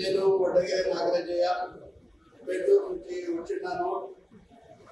నేను కొట్టగిరి నాగరాజయ్య బెంగళూరు నుంచి వచ్చిన్నాను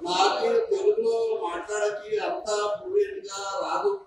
నాకు తెలుగులో మాట్లాడకి అంత ఫ్లూయెంట్ రాదు.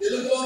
తెలుగులో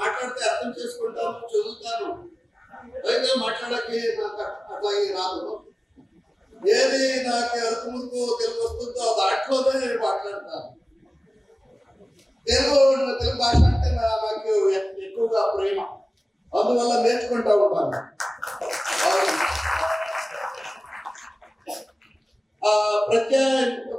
మాట్లాడితే అర్థం చేసుకుంటాను చదువుతాను. అయితే మాట్లాడకి నాకు అట్లాగే రాదు. ఏది నాకు అరుకుమురుకు తెలుగు వస్తుందో దాంట్లోనే నేను మాట్లాడతాను. తెలుగు తెలుగు భాష అంటే నాకు ఎక్కువగా ప్రేమ. అందువల్ల నేర్చుకుంటా ఉంటాను. అవును.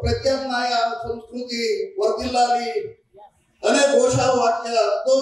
ప్రత్యామ్నాయ సంస్కృతి వర్ధిల్లాలి అనే ఘోషవాక్యాలతో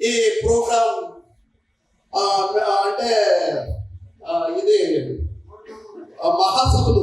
ఈ ప్రోగ్రాం అంటే ఇది మహాసభలు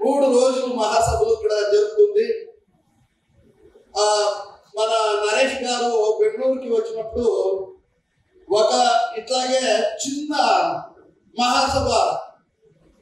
మూడు రోజులు మహాసభలు ఇక్కడ జరుగుతుంది ఆ, మన నరేష్ గారు బెంగళూరుకి వచ్చినప్పుడు ఒక ఇట్లాగే చిన్న మహాసభ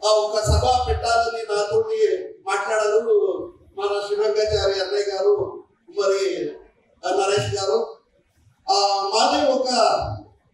ఆ ఒక సభ పెట్టాలని నాతోటి మాట్లాడారు మన శివంగాచారి అన్నయ్య గారు మరి ఆ నరేష్ గారు ఆ మాది ఒక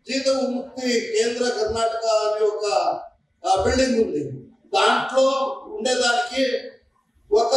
జీత విముక్తి కేంద్ర కర్ణాటక అనే ఒక ఆ, బిల్డింగ్ ఉంది దాంట్లో ఉండేదానికి ఒక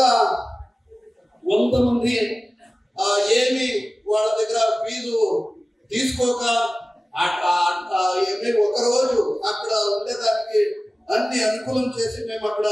వంద మంది ఆ, ఏమి వాళ్ళ దగ్గర ఫీజు తీసుకోక మేము ఒక రోజు అక్కడ ఉండేదానికి అన్ని అనుకూలం చేసి మేము అక్కడ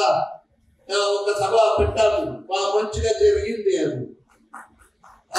ఒక సభ పెట్టాము. బాగా మంచిగా జరిగింది అది.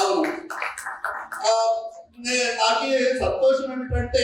అవును. నాకు సంతోషం ఏమిటంటే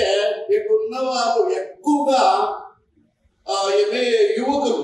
ఇక్కడ ఉన్న వారు ఎక్కువగా ఏమి యువకులు.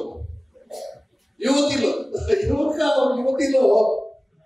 యువతిలో యువక యువతిలో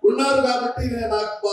ఉన్నారు కాబట్టి నేను నాకు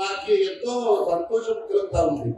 నాకు ఎంతో సంతోషం కలుగుతా ఉంది.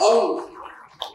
అవును.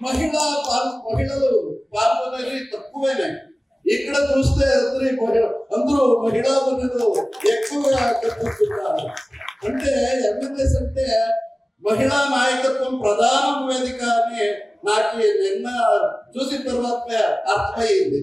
మహిళా పాల్- మహిళలు పాల్గొనేది తక్కువైనవి ఇక్కడ చూస్తే అందరి మహిళ అందరూ మహిళా మనులు ఎక్కువగా కనిపిస్తున్నారు అంటే ఎంఎల్ఎస్ అంటే మహిళా నాయకత్వం ప్రధాన వేదిక అని నాకు నిన్న చూసిన తర్వాత అర్థమైంది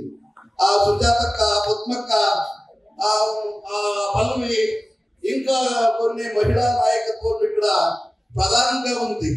ఆ సుజాతక్క పద్మక్క ఆ పల్లవి ఇంకా కొన్ని మహిళా నాయకత్వం ఇక్కడ ప్రధానంగా ఉంది.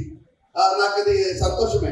నాకు అది సంతోషమే.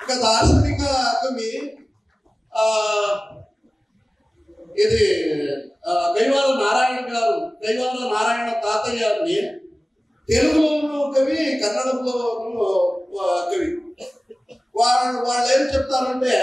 ఇంకా దార్శనిక కవి ఆ ఇది ఆ, నారాయణ గారు గైవార నారాయణ తాతయ్య గారిని తెలుగులోను కవి కన్నడంలోను కవి. వాళ్ళు వాళ్ళు ఏం చెప్తారంటే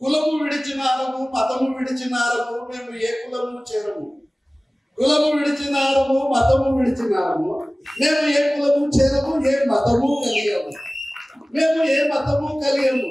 కులము విడిచినారము మతము విడిచినారము మేము ఏ కులము చేరము. కులము విడిచినారము మతము విడిచినారము. మేము ఏ కులము చేరము ఏ మతము కలిగము మేము ఏ మతము కలిగము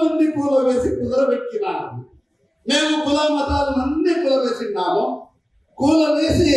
నుండి కూల వేసి కుదరబెట్టినాము మేము కుల మతాలన్నీ కుల వేసినాము కూల వేసి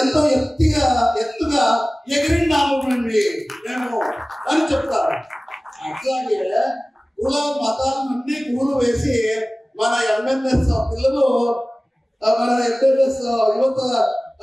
ఎంతో ఎత్తుగా ఎత్తుగా ఎగిరినాము మేము మేము అని చెప్తారు. అట్లాగే కుల మతాలన్నీ కూలు వేసి మన ఎంఎన్ఎస్ పిల్లలు మన ఎంఎన్ఎస్ యువత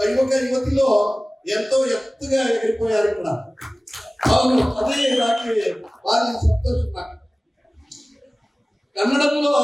యువక యువతిలో ఎంతో ఎత్తుగా ఎగిరిపోయారు ఇక్కడ. అవును అదే నాకు వారి సంతోషం. నాకు కన్నడంలో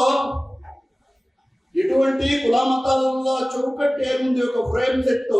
ఎటువంటి కుల మతాలలో చౌకట్టి ఏముంది ఒక ఫ్రేమ్ సెట్?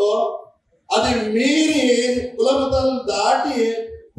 అది మీరి కులమతాలను దాటి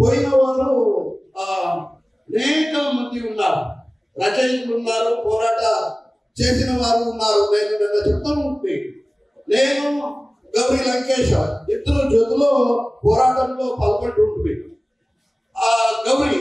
పోయిన వారు ఆ, అనేక మంది ఉన్నారు. రచయితలు ఉన్నారు పోరాట చేసిన వారు ఉన్నారు. నేను నిన్న చెప్తూ ఉంటే నేను గౌరీ లంకేష్ ఇద్దరు జతులో పోరాటంలో పాల్గొంటుంటుంది ఆ గౌరీ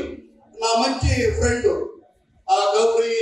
నా మంచి ఫ్రెండ్ ఆ గౌరీ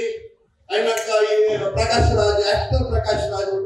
అయినాక ఈ ప్రకాష్ రాజ్ యాక్టర్ ప్రకాష్ రాజు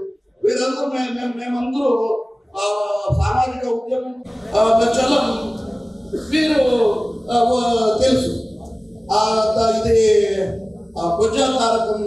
వీరందరూ మేము మేము- మేమందరూ సామాజిక ఉద్యమం చలం మీరు తెలుసు. ఇది ఆ, తారకం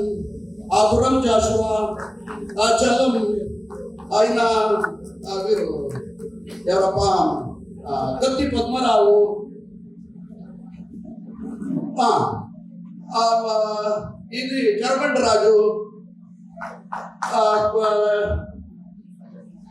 ఆ గుర్రం జాషువా ఆ చలం ఆయన ఆ, వీరు ఎవరప్పా ఆ, గట్టి పద్మరావు ఆ, ఆ, ఇది జరగండి రాజు ఆ,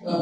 ఆ,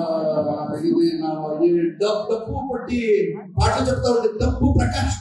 ఇది నా ఈ డబ్ డబ్బు కొట్టి పాటలు చెప్తా ఉంటే డబ్బు ప్రకాష్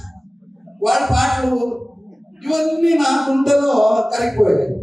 వాడి పాటలు ఇవన్నీ నా గుండెలో కరిగిపోయాయి ఆ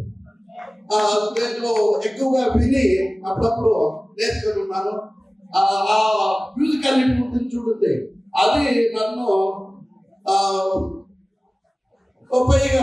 దీంట్లో ఎక్కువగా విని అప్పుడప్పుడు నేర్చుకుని ఉన్నాను ఆ ఆ మ్యూజికల్ ఉంటుంది చూడండి. అది నన్ను పైగా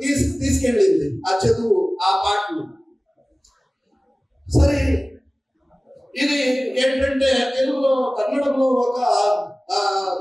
తీసు తీసుకెళ్ళింది ఆ చదువు ఆ పాటలు. సరే ఇది ఏంటంటే తెలుగులో కన్నడంలో ఒక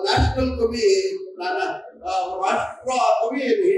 నేషనల్ కవి రాష్ట్ర కవి అని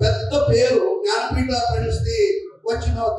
పెద్ద పేరు జ్ఞానపీఠ ఫ్రెండ్స్ ది వచ్చిన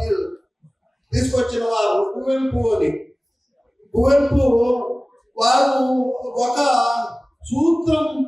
తీసుకొచ్చిన వారు కువెంపు అని. కువెంపు వారు ఒక సూత్రం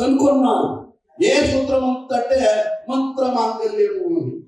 కనుక్కున్నారు ఏ సూత్రం అంటే మంత్ర మాంగల్యము అని.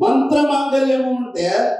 మంత్ర మాంగల్యము అంటే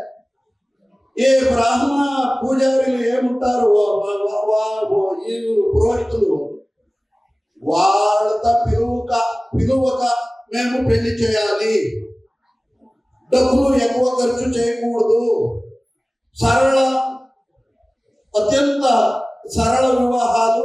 ఏ బ్రాహ్మణ పూజారులు ఏముంటారు ఈ పురోహితులు. వాళ్ళతో పిలువక పిలువక మేము పెళ్ళి చేయాలి. డబ్బులు ఎక్కువ ఖర్చు చేయకూడదు. సరళ అత్యంత సరళ వివాహాలు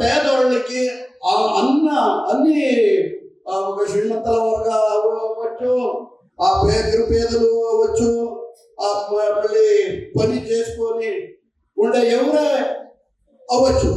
పేదవాళ్ళకి ఆ అన్న అన్ని ఒక శ్రీమంతల వర్గ అవ్వచ్చు ఆ పేద పేదలు అవ్వచ్చు ఆ మళ్ళీ పని చేసుకొని ఉండే ఎవరే అవ్వచ్చు.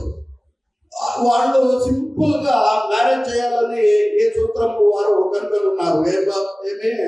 వాళ్ళు సింపుల్గా మ్యారేజ్ చేయాలని ఏ సూత్రం వారు కనుగొన్నారు ఏ- ఏమి?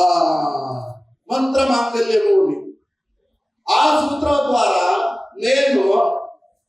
ఆ మంత్ర మాంగల్యము ఉంది. ఆ సూత్రం ద్వారా నేను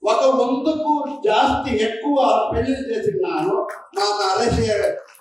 ఒక వంతుకు జాస్తి ఎక్కువ పెళ్ళి చేసినాను నా నరేష్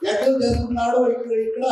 ఎక్కడ చేస్తున్నాడు ఇక్కడ ఇక్కడ.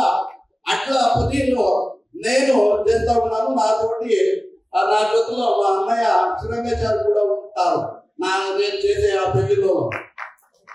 అట్లా పదిలో నేను చేస్తా ఉన్నాను. నాతోటి ఆ నా జొత్తులో మా అన్నయ్య శ్రీరంగాచారి కూడా ఉంటారు. నా నేను చేసే ఆ పెళ్ళిలో.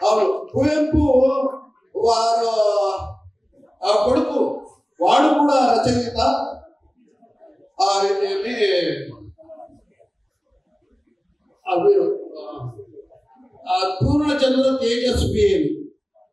అవును. కువెంపు వారు ఆ కొడుకు వాడు కూడా రచయిత. పూర్ణచంద్ర తేజస్వి అని.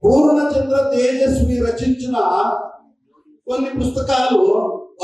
పూర్ణచంద్ర తేజస్వి రచించిన కొన్ని పుస్తకాలు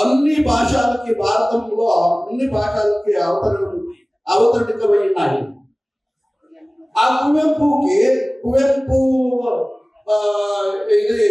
అన్ని భాషలకి భారతంలో అన్ని భాషలకి అవతరణ అవతరితమైనాయి ఆ కువెంపుకి కువెంపు ఇది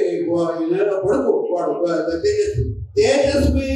కొడుకు వాడు తేజస్వి తేజస్వి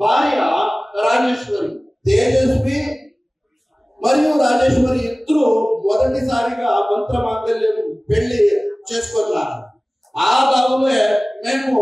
భార్య రాజేశ్వరి. తేజస్వి మరియు రాజేశ్వరి ఇద్దరు మొదటిసారిగా మంత్ర మాంగల్యం పెళ్ళి చేసుకున్నారు. ఆ దావులే మేము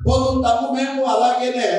పోతుంటాము మేము అలాగేనే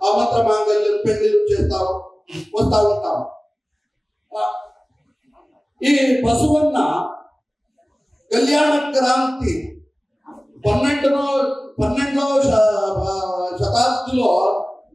ఆ మంత్ర మాంగల్యం పెళ్ళి చేస్తాం వస్తా ఉంటాం. ఈ పశువన్న కళ్యాణ క్రాంతి పన్నెండులో పన్నెండవ శ- ఆ, శతాబ్దిలో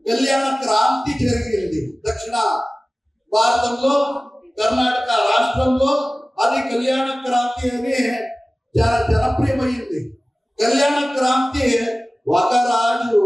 కళ్యాణ క్రాంతి జరిగింది దక్షిణ భారతంలో కర్ణాటక రాష్ట్రంలో అది కళ్యాణ క్రాంతి అని జన జనప్రియమైంది కళ్యాణ క్రాంతి ఒక రాజు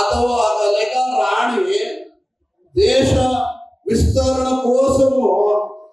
ಅಥವಾ లేక రాణి దేశ విస్తరణ కోసము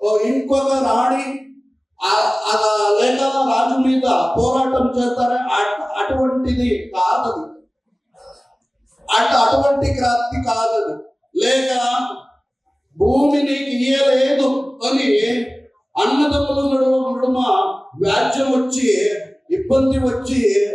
ఓ ఇంకొక రాణి ఆ- రాజు మీద పోరాటం చేస్తారే? అటువంటిది కాదది. అటు అటువంటి క్రాంతి కాదది. లేక భూమిని ఇయ్యలేదు అని అన్నదమ్ములు నడుమ నడుమ వ్యాజ్యం వచ్చి ఇబ్బంది వచ్చి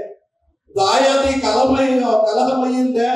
దాయాది కలమై కలహమైందే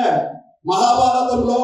మహాభారతంలో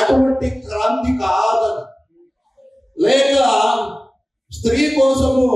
అటువంటి క్రాంతి కాదది. లేక స్త్రీ కోసము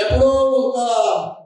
ఎప్పుడో ఒక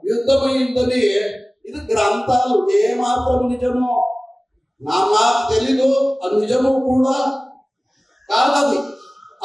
యుద్ధమైందని ఇది గ్రంథాలు ఏమాత్రం నిజమో నా నాకు తెలీదు అది నిజము కూడా కాదది.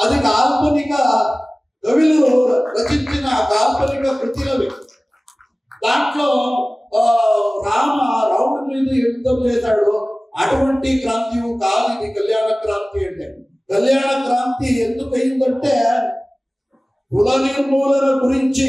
అది కాల్పనిక కవిలు రచించిన కాల్పనిక కృతిలవి. దాంట్లో ఆ, రామ రాముడి మీద యుద్ధం చేశాడు. అటువంటి క్రాంతి కాదు ఇది కళ్యాణ క్రాంతి అంటే. కళ్యాణ క్రాంతి ఎందుకు అయిందంటే కుల నిర్మూలన గురించి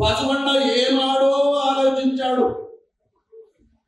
బసవಣ್ణ ఏనాడో ఆలోచించాడు.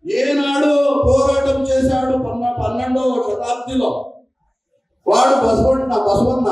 ఏనాడో పోరాటం చేశాడు పన్న పన్నెండవ శతాబ్దిలో. వాడు బసవన్న బసవన్న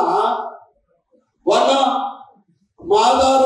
ఒక మాదార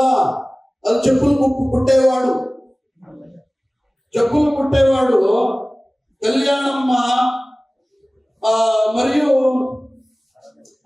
అది చెప్పులు ముక్కు కుట్టేవాడు. చెప్పులు కుట్టేవాడు కళ్యాణమ్మ ఆ, మరియు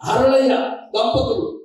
హరళయ్య దంపతులు.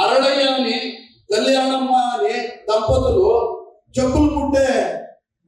అరడయ్య అని కళ్యాణమ్మ అనే దంపతులు చెప్పులు కుట్టే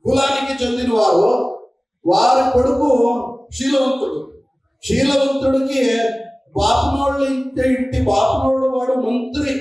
కులానికి చెందిన వారు వారి కొడుకు శీలవంతుడు. శీలవంతుడికి బాపనోళ్ళ ఇంటి ఇంటి బాపనోళ్ళు వాడు మంత్రి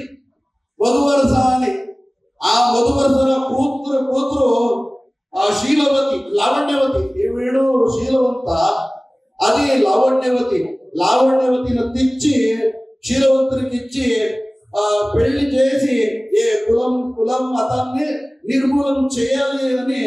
వధువరస అని ఆ మధువరసన కూతురు కూతురు ఆ శీలవతి లావణ్యవతి. వీడు శీలవంత. అది లావణ్యవతి. లావణ్యవతిని తెచ్చి శీలవంతునికి ఇచ్చి పెళ్ళి చేసి ఏ కులం కులం మతాన్ని నిర్మూలన చేయాలి అని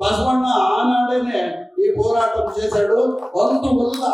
బసవన్న ఆనాడనే ఈ పోరాటం చేశాడు. అందువల్ల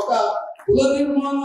ఒక కుల నిర్మాణ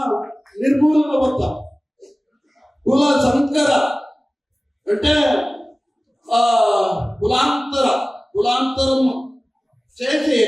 నిర్మూలన వద్ద కుల సంకర అంటే ఆ కులాంతర కులాంతరం చేసి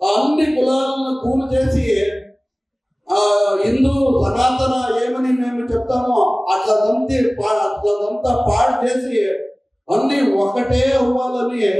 ఆ అన్ని కులాలను కూలు చేసి ఆ హిందూ సనాతన ఏమని మేము చెప్తామో అట్లదంతా అట్లదంతా పాడు చేసి అన్ని ఒకటే అవ్వాలని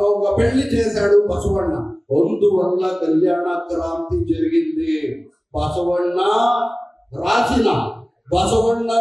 ఒక పెళ్ళి చేశాడు బసవಣ್ణ అందువల్ల కళ్యాణ క్రాంతి జరిగింది. బసవన్న రాసిన బసవన్న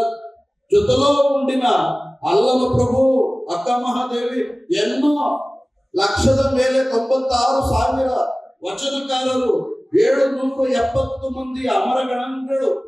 జతలో ఉండిన అల్లల ప్రభు అక్క మహాదేవి ఎన్నో లక్షల ಮೇಲೆ ತೊಂಬತ್ತಾರು ఆరు ವಚನಕಾರರು వచనకారులు ನೂರ ಎಪ್ಪತ್ತು ಮಂದಿ ಅಮರ ಗಣಗಳು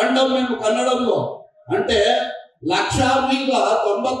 అంటాం మేము కన్నడంలో. అంటే లక్ష మీద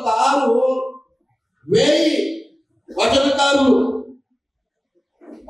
ఆరు వెయ్యి వచనకారులు.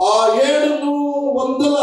ఆ ఏడు వందల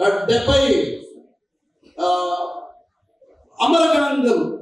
డెబ్బై ఆ, అమరగణంగలు.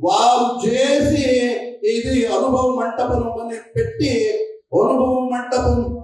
వారు చేసి ఇది అనుభవ మంటపం అని పెట్టి అనుభవ మంటపం.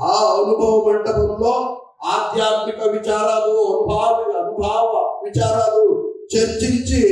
ఆ అనుభవ మంటపంలో ఆధ్యాత్మిక విచారాలు అనుభవ అనుభావ విచారాలు చర్చించి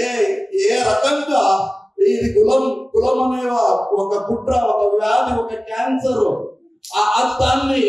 ఏ ఏ రకంగా ఇది కులం కులం అనే ఒక కుట్ర ఒక వ్యాధి ఒక క్యాన్సర్ ఆ- దాన్ని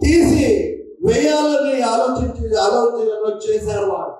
తీసి వేయాలని ఆలోచించి ఆలోచన చేశారు వారు.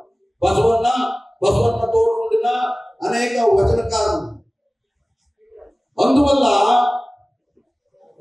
బసవన్న బసవన్న తోడు ఉండిన అనేక వచనకారులు. అందువల్ల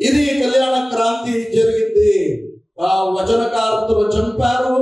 ఇది కళ్యాణ క్రాంతి జరిగింది. ఆ వచనకారులు చంపారు.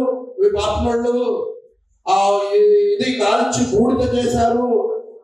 పాపనోళ్ళు ఆ ఇది కాల్చి బూడిద చేశారు.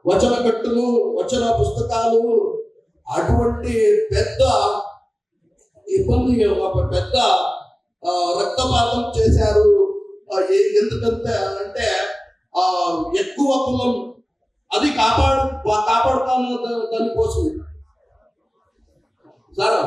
వచన కట్టులు వచన పుస్తకాలు. అటువంటి పెద్ద ఇబ్బంది ఒక పెద్ద రక్తపాతం చేశారు. ఎందుకంటే అంటే ఆ ఎక్కువ కులం అది కాపాడు కాపాడుతాము దానికోసం. సార్.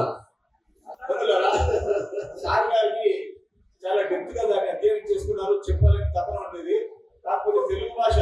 సార్ గారికి చాలా డెప్త్గా దాన్ని అధ్యయనం చేసుకున్నారు. చెప్పాలని తపన ఉండేది. కాకపోతే తెలుగు భాష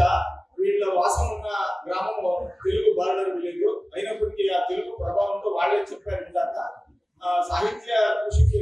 వీళ్ళ వాసం ఉన్న గ్రామము తెలుగు బార్డర్ విలేజ్ అయినప్పటికీ ఆ తెలుగు ప్రభావంతో వాళ్ళే చెప్పారు ఇందాక. సాహిత్య కృషికి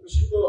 కృషితో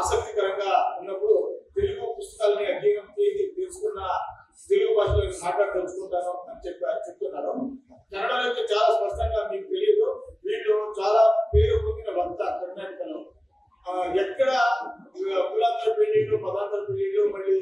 ఆసక్తికరంగా ఉన్నప్పుడు తెలుగు పుస్తకాలని అధ్యయనం చేసి తెలుసుకున్న తెలుగు భాషలో నేను మాట్లాడదలుచుకుంటాను అని చెప్పారు చెప్తున్నారు. కన్నడలో చాలా స్పష్టంగా మీకు తెలియదు. వీళ్ళు చాలా పేరు పొందిన వక్త కర్ణాటకలో. ఎక్కడ కులాంతర పెళ్ళిళ్ళు మతాంతర పెళ్ళిళ్ళు మళ్ళీ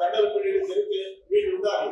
దండల పెళ్ళిళ్ళు జరిగితే వీళ్ళు ఉండాలి.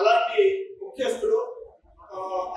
అలాంటి ముఖ్యస్థుడు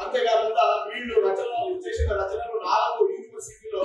అంతేకాకుండా వీళ్ళు రచనలు చేసిన రచనలు నాలుగు యూనివర్సిటీలో.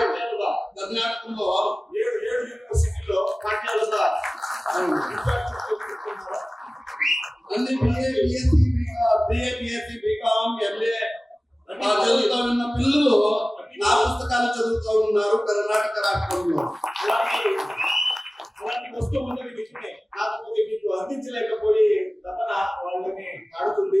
గుర్తించలేకపోయి తపన వాళ్ళని ఆడుతుంది.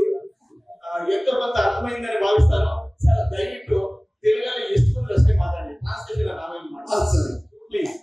ఎంతో కొంత అర్థమైందని భావిస్తాను. సార్ దయవిట్టు తెలుగులో ఇష్టం వస్తే మాట్లాడండి. ట్రాన్స్లేషన్ ప్లీజ్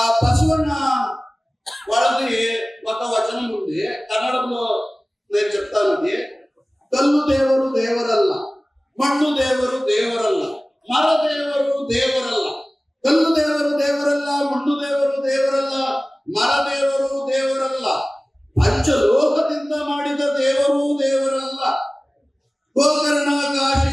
ఆ పశువున్న వాళ్ళది ఒక వచనం ఉంది. కన్నడంలో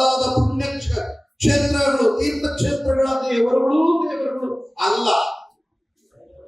ಮೊದಲಾದ ಪುಣ್ಯ ಕ್ಷ- ಕ್ಷೇತ್ರಗಳು ತೀರ್ಥ ಕ್ಷೇತ್ರಗಳ ದೇವರುಗಳು ದೇವರುಗಳು ಅಲ್ಲ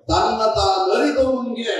ತನ್ನ ತಾನರಿದವನಿಗೆ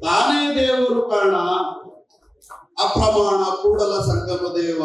ತಾನೇ ದೇವರು ಕಾರಣ అప్రమాణ కూడల సంగమ దేవ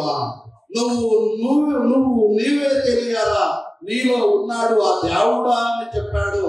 నువ్వు నువ్వు నువ్వు నీవే తెలియాలా నీలో ఉన్నాడు ఆ దేవుడా అని చెప్పాడు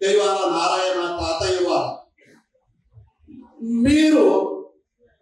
కైవాల నారాయణ తాతయ్య వారు మీరు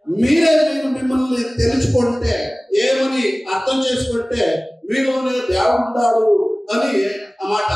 మీరే మీరు మిమ్మల్ని తెలుసుకుంటే ఏమని అర్థం చేసుకుంటే మీలోనే దేవుడు ఉన్నాడు అని అన్నమాట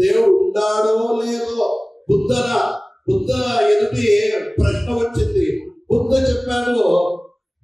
దేవుడు ఉండాడో లేదో బుద్ధన బుద్ధ ఎదుటి ప్రశ్న వచ్చింది. బుద్ధ చెప్పాడు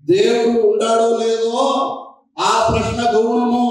దేవుడు ఉండాడో లేదో ఆ ప్రశ్న గౌరవము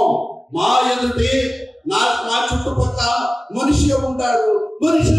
మా ఎదుటి నా మా చుట్టుపక్కల మనిషి ఉంటాడు. మనిషి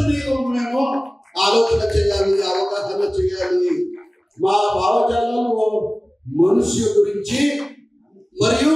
మేము ఆలోచన చేయాలి అవగాహన చేయాలి. మా భావజాలంలో మనుష్య గురించి మరియు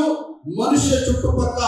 మనుష్య చుట్టుపక్కల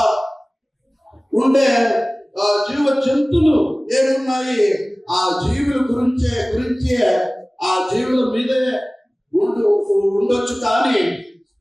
ఉండే ఆ జీవ జంతువులు ఏమున్నాయి? ఆ జీవుల గురించే గురించే ఆ జీవుల మీదే ఉండు ఉండొచ్చు కానీ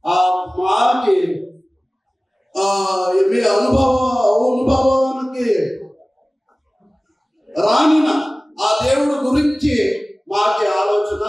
ఆ మాకి ఆ మీ అనుభవ అనుభవానికి రానిన ఆ దేవుడు గురించి మాకి ఆలోచన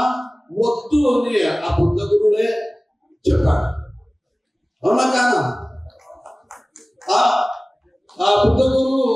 వద్దు అని ఆ బుద్ధ గురుడే చెప్పాడు. అవునా కానా ఆ ఆ బుద్ధ గురువు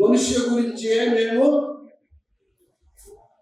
మనుష్య గురించే మేము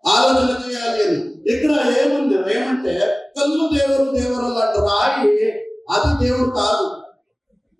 ఆలోచన చేయాలి అని. ఇక్కడ ఏముంది? ఏమంటే కళ్ళు దేవరు దేవరు రాయి అది దేవుడు కాదు.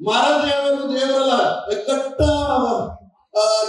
మర దేవరు దేవరల గట్ట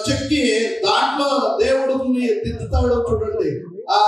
చెక్కి దాంట్లో దేవుడిని దిద్దుతాడు చూడండి. ఆ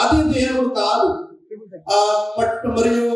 అది దేవుడు కాదు. ఆ పట్టు మరియు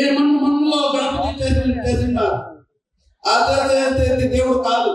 ఏ మన్ను మన్నులో గణపతి చేసి చేసినారు దేవుడు కాదు.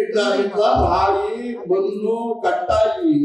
ఇట్లా ఇట్లా రాయి మన్ను కట్ట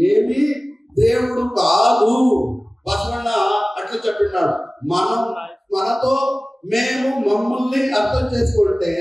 ఏమి దేవుడు కాదు. బసవన్న అట్లా చెప్పినాడు. మనం మనతో మేము మమ్మల్ని అర్థం చేసుకుంటే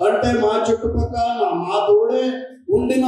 అంటే మా చుట్టుపక్కల మా తోడే ఉండిన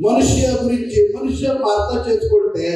మనుష్య గురించి మనుష్య అర్థం చేసుకుంటే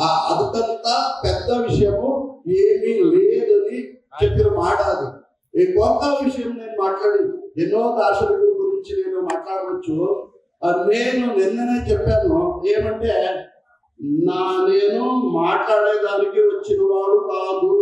ఆ అదంతా పెద్ద విషయము ఏమీ లేదు. చెప్పిన మాట అది. ఈ కొత్త విషయం నేను మాట్లాడి ఎన్నో దార్శనికుల గురించి నేను మాట్లాడవచ్చు. అది నేను నిన్ననే చెప్పాను ఏమంటే నా నేను మాట్లాడేదానికి వచ్చిన వాడు కాదు.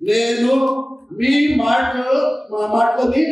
నేను మీ మాట మా మాటని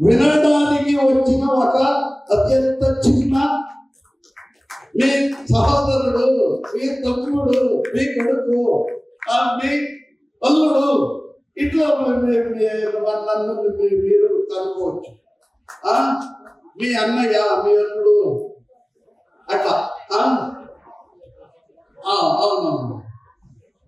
వినడానికి వచ్చిన ఒక అత్యంత చిన్న మీ సహోదరుడు మీ తమ్ముడు మీ కొడుకు మీ అల్లుడు ఇట్లా నన్ను మీరు కనుక్కోవచ్చు ఆ? మీ అన్నయ్య మీ అల్లుడు అట్లా ఆ? అవునవును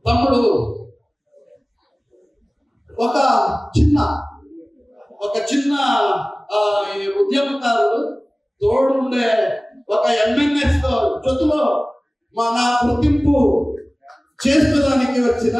తమ్ముడు ఒక చిన్న ఒక చిన్న ఆ, ఉద్యమకారుడు తోడుండే ఒక ఎంఎన్ఎస్ జొత్తులో మా నా గుర్తింపు చేసుకోవడానికి వచ్చిన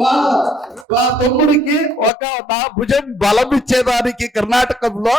మా తమ్ముడికి ఒక నా భుజం బలం ఇచ్చేదానికి కర్ణాటకంలో.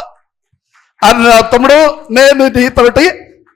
అన్న తమ్ముడు నేను నీతోటి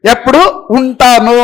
ఎప్పుడు ఉంటాను.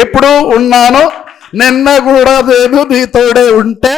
ఎప్పుడు ఉన్నాను. నిన్న కూడా నేను నీతోడే ఉంటే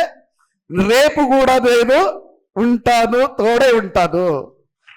రేపు కూడా నేను ఉంటాను తోడే ఉంటాను.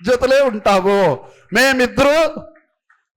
జతలే ఉంటాము. మేమిద్దరు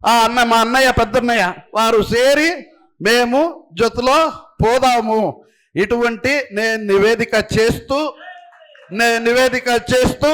ఆ అన్న మా అన్నయ్య పెద్దన్నయ్య వారు చేరి మేము జతలో పోదాము. ఇటువంటి నేను నివేదిక చేస్తూ నేను నివేదిక చేస్తూ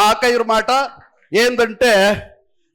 ఆఖరి మాట ఏంటంటే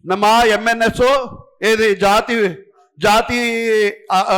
మా ఎంఎన్ఎస్ ఏది జాతి జాతి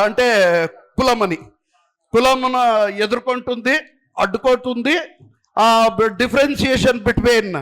అంటే కులమని. కులమును ఎదుర్కొంటుంది అడ్డుకుంటుంది differentiation differentiation between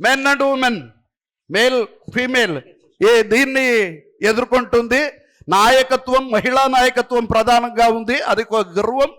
men and women male female ఏ దీన్ని ఎదుర్కొంటుంది నాయకత్వం మహిళా నాయకత్వం ప్రధానంగా ఉంది. అది ఒక గర్వం.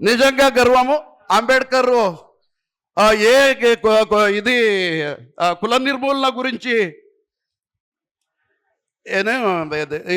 నిజంగా గర్వము. అంబేద్కర్ ఏ ఇది కుల నిర్మూలన గురించి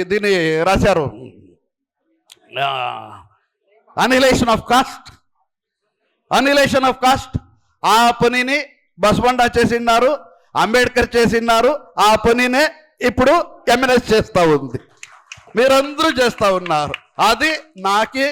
దీన్ని రాశారు. Annihilation of caste annihilation of caste ఆ పనిని బస్బండా చేసిన్నారు అంబేద్కర్ చేసిన్నారు ఆ పనినే ఇప్పుడు ఎంఎన్ఎస్ చేస్తూ ఉంది. మీరందరూ చేస్తూ ఉన్నారు. అది నాకి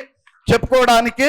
చెప్పుకోవడానికి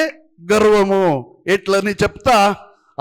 గర్వము. ఇట్లని చెప్తా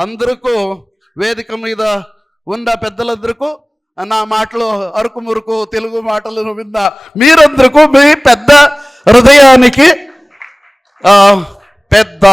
అందరికీ వేదిక మీద ఉన్న పెద్దలందరికీ నా మాటలు అరుకు మురుకు తెలుగు మాటలను విన్న మీరందరికీ మీ పెద్ద హృదయానికి పెద్ద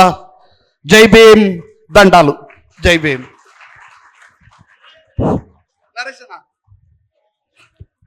జై భీమ్ దండాలు. Jai Bhim. Naresh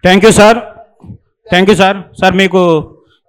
thank you sir thank you sir sir మీకు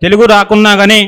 తెలుగు రాకున్నా కానీ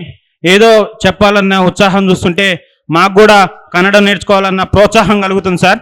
ఏదో చెప్పాలన్న ఉత్సాహం చూస్తుంటే మాకు కూడా కన్నడ నేర్చుకోవాలన్న ప్రోత్సాహం కలుగుతుంది సార్